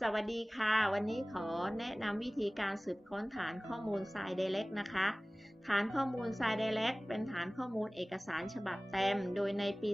สวัสดีค่ะ วันนี้ขอแนะนำวิธีการสืบค้นฐานข้อมูล s i เ e Direct นะคะ ฐานข้อมูล s i เ e Direct เป็นฐานข้อมูลเอกสารฉบับเต็ม โดยในปี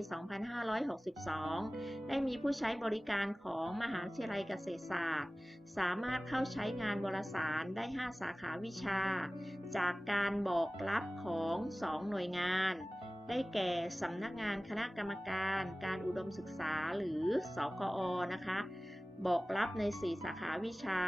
2562 ได้มีผู้ใช้บริการของมหาวิทยาลัยเกษตรศาสตร์ สามารถเข้าใช้งานวารสารได้ 5 สาขาวิชา จากการบอกรับของ 2 หน่วยงานได้แก่สำนักงานคณะกรรมการ การอุดมศึกษาหรือสกอนะคะ บอกรับใน 4 สาขาวิชา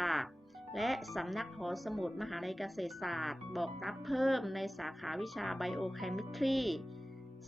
และสำนักหอสมุดมหาลัยเกษตรศาสตร์ บอกรับเพิ่มในสาขาวิชา Biochemistry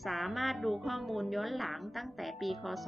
สามารถดูข้อมูลย้อนหลังตั้งแต่ปี คศ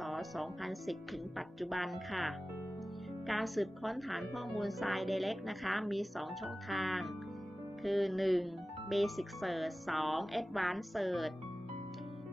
2010 ถึงปัจจุบันค่ะ การสืบค้นฐานข้อมูล s i เ e Direct นะคะ มี 2 ช่องทาง คือ 1. Basic Search 2. Advanced Search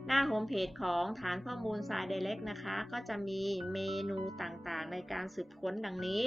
หน้าโฮมเพจของฐานข้อมูล s i เ e Direct นะคะ ก็จะมีเมนูต่างๆ ในการสืบค้นดังนี้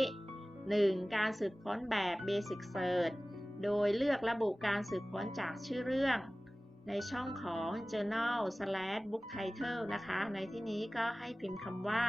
1. การสืบค้นแบบ Basic Search โดยเลือกระบุการสืบค้นจากชื่อเรื่อง ในช่องของ journal slash book title นะคะ ในที่นี้ก็ให้พิมพ์คำว่า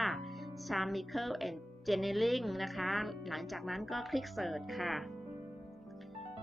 chemical and engineering นะคะ หลังจากนั้นก็คลิก Search ค่ะ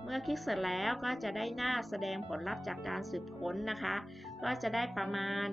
เมื่อคลิกเสร็จแล้วก็จะได้หน้าแสดงผลลัพธ์จากการสืบค้นนะคะ ก็จะได้ประมาณ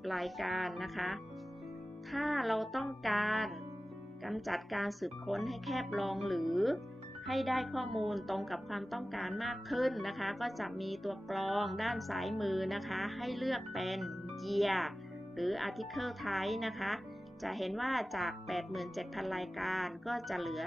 87,370 รายการนะคะ ถ้าเราต้องการกำจัดการสืบค้นให้แคบลงหรือให้ได้ข้อมูลตรงกับความต้องการมากขึ้นนะคะ ก็จะมีตัวกรองด้านซ้ายมือนะคะ ให้เลือกเป็น year หรือ article type นะคะ จะเห็นว่าจาก 87,000 รายการก็จะเหลือ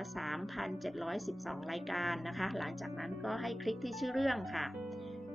3,712 รายการนะคะ หลังจากนั้นก็ให้คลิกที่ชื่อเรื่องค่ะ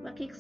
เมื่อคลิก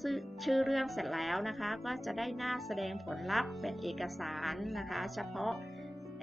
ชื่อเรื่องเสร็จแล้วนะคะ ก็จะได้หน้าแสดงผลลัพธ์เป็นเอกสารนะคะ เฉพาะ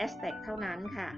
a s t e c เท่านั้นค่ะ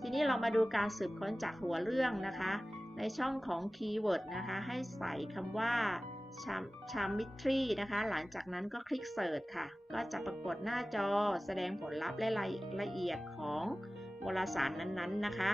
ทีนี้เรามาดูการสืบค้นจากหัวเรื่องนะคะ ในช่องของคีย์เวิร์ดนะคะ ให้ใส่คำว่า ชามมิทรีนะคะ หลังจากนั้นก็คลิกเสิร์ชค่ะ ก็จะปรากฏหน้าจอแสดงผลลัพธ์และรายละเอียดของวารสารนั้นๆนะคะ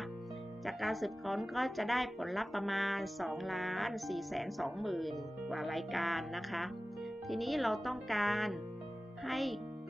จากการสืบค้นก็จะได้ผลลัพธ์ประมาณ2ล้าน4แสน2หมื่นกว่ารายการนะคะ ทีนี้เราต้องการให้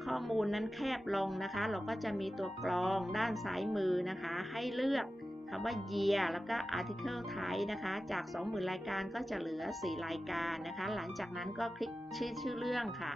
ข้อมูลนั้นแคบลงนะคะ เราก็จะมีตัวกรองด้านซ้ายมือนะคะ ให้เลือก คำว่า year แล้วก็ article type นะคะ จาก 20,000 รายการก็จะเหลือ 4 รายการนะคะ หลังจากนั้นก็คลิกชื่อชื่อเรื่องค่ะ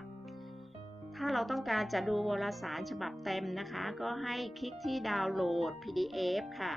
ถ้าเราต้องการจะดูวารสารฉบับเต็มนะคะ ก็ให้คลิกที่ดาวน์โหลด PDF ค่ะ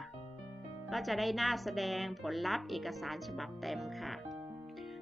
ก็จะได้หน้าแสดงผลลัพธ์เอกสารฉบับเต็มค่ะ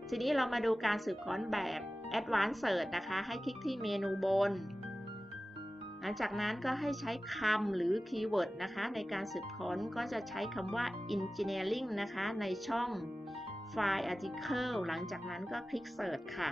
ทีนี้เรามาดูการสืบค้นแบบ Advanced Search นะคะ ให้คลิกที่เมนูบน หลังจากนั้นก็ให้ใช้คำหรือคีย์เวิร์ดนะคะ ในการสืบค้นก็จะใช้คำว่า engineering นะคะ ในช่อง file article หลังจากนั้นก็คลิก search ค่ะ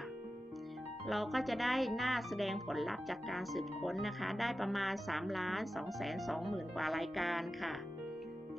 เราก็จะได้หน้าแสดงผลลัพธ์จากการสืบค้นนะคะ ได้ประมาณ3ล้าน2แสน2หมื่นกว่ารายการค่ะ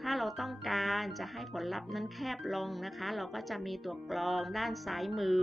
ถ้าเราต้องการจะให้ผลลัพธ์นั้นแคบลงนะคะ เราก็จะมีตัวกรองด้านซ้ายมือ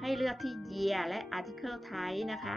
ให้เลือกที่ year และ article type นะคะ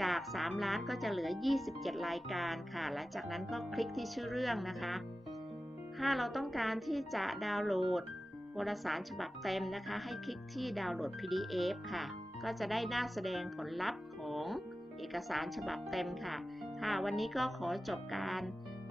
จาก 3 ล้านก็จะเหลือ 27 รายการค่ะ หลังจากนั้นก็คลิกที่ชื่อเรื่องนะคะ ถ้าเราต้องการที่จะดาวน์โหลดวารสารฉบับเต็มนะคะ ให้คลิกที่ดาวน์โหลด PDF ค่ะ ก็จะได้หน้าแสดงผลลัพธ์ของเอกสารฉบับเต็มค่ะ ค่ะ วันนี้ก็ขอจบการ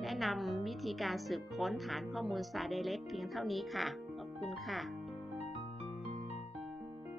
แนะนำวิธีการสืบค้นฐานข้อมูลสาย Direct เพียงเท่านี้ค่ะ ขอบคุณค่ะ